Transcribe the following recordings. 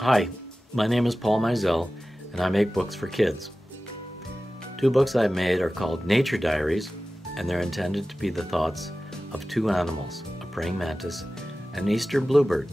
Hi, my name is Paul Meisel, and I make books for kids. Two books I've made are called Nature Diaries, and they're intended to be the thoughts of two animals, a praying mantis and an eastern bluebird.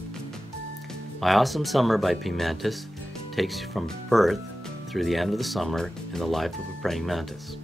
My Awesome Summer by P. Mantis takes you from birth through the end of the summer in the life of a praying mantis.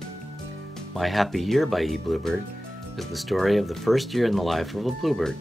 My Happy Year by E. Bluebird is the story of the first year in the life of a bluebird.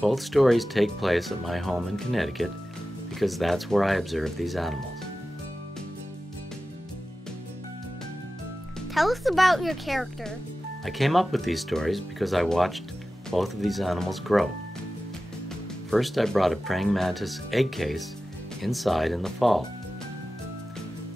Both stories take place at my home in Connecticut because that's where I observe these animals. Tell us about your character. I came up with these stories because I watched both of these animals grow. First, I brought a praying mantis egg case inside in the fall.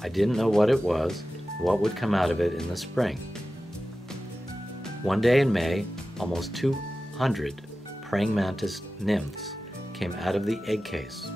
I didn't know what it was, what would come out of it in the spring. One day in May, almost 200 praying mantis nymphs came out of the egg case.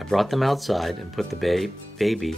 I brought them outside and put the ba baby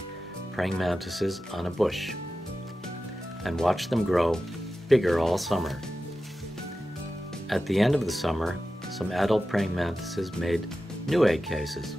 praying mantises on a bush and watched them grow bigger all summer. At the end of the summer, some adult praying mantises made new egg cases,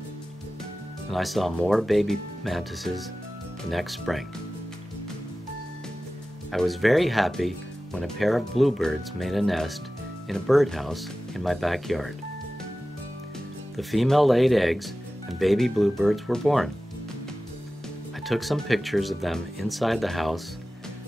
and I saw more baby mantises the next spring. I was very happy when a pair of bluebirds made a nest in a birdhouse in my backyard. The female laid eggs and baby bluebirds were born. I took some pictures of them inside the house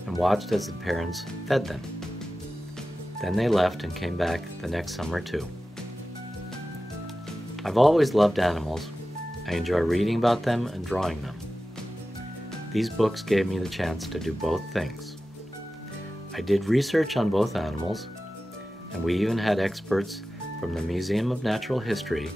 and watched as the parents fed them. Then they left and came back the next summer too. I've always loved animals. I enjoy reading about them and drawing them. These books gave me the chance to do both things. I did research on both animals and we even had experts from the Museum of Natural History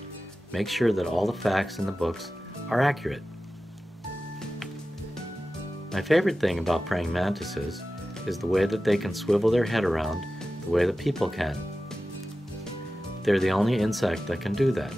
make sure that all the facts in the books are accurate. My favorite thing about praying mantises is the way that they can swivel their head around the way that people can. They're the only insect that can do that.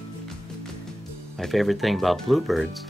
My favorite thing about bluebirds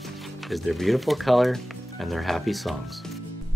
is their beautiful color and their happy songs.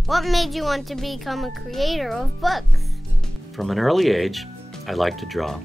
What made you want to become a creator of books? From an early age, I like to draw.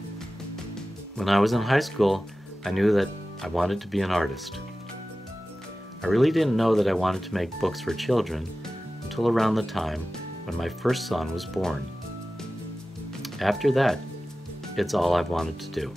When I was in high school, I knew that I wanted to be an artist. I really didn't know that I wanted to make books for children until around the time when my first son was born. After that, it's all I've wanted to do.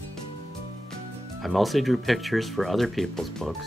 I mostly drew pictures for other people's books,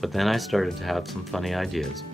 but then I started to have some funny ideas,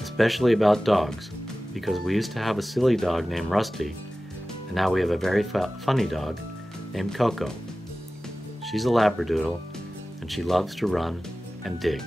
especially about dogs, because we used to have a silly dog named Rusty and now we have a very funny dog named Coco. She's a Labradoodle, and she loves to run and dig.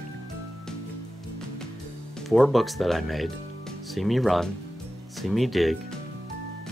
Four books that I made, See Me Run, See Me Dig,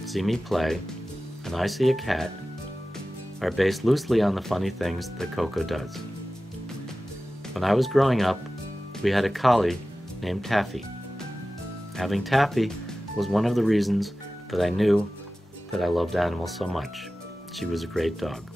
See Me Play, and I See a Cat, are based loosely on the funny things that Coco does. When I was growing up, we had a collie named Taffy. Having Taffy was one of the reasons that I knew that I loved animals so much. She was a great dog.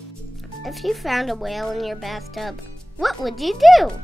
If you found a whale in your bathtub, what would you do?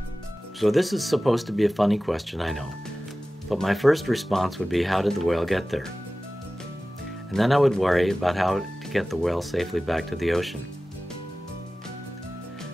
So this is supposed to be a funny question, I know. But my first response would be how did the whale get there? And then I would worry about how to get the whale safely back to the ocean.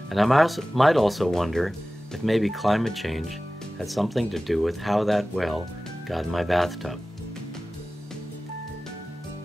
And I might also wonder if maybe climate change had something to do with how that whale got in my bathtub.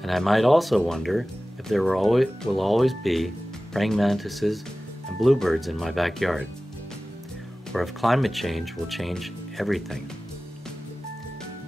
And I might also wonder if there will always, will always be praying mantises and bluebirds in my backyard, or if climate change will change everything.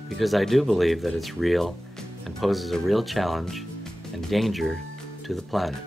Because I do believe that it's real and poses a real challenge and danger to the planet.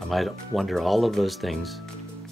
I might wonder all of those things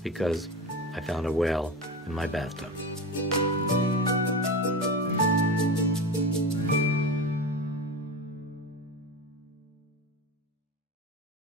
because I found a whale in my bathtub.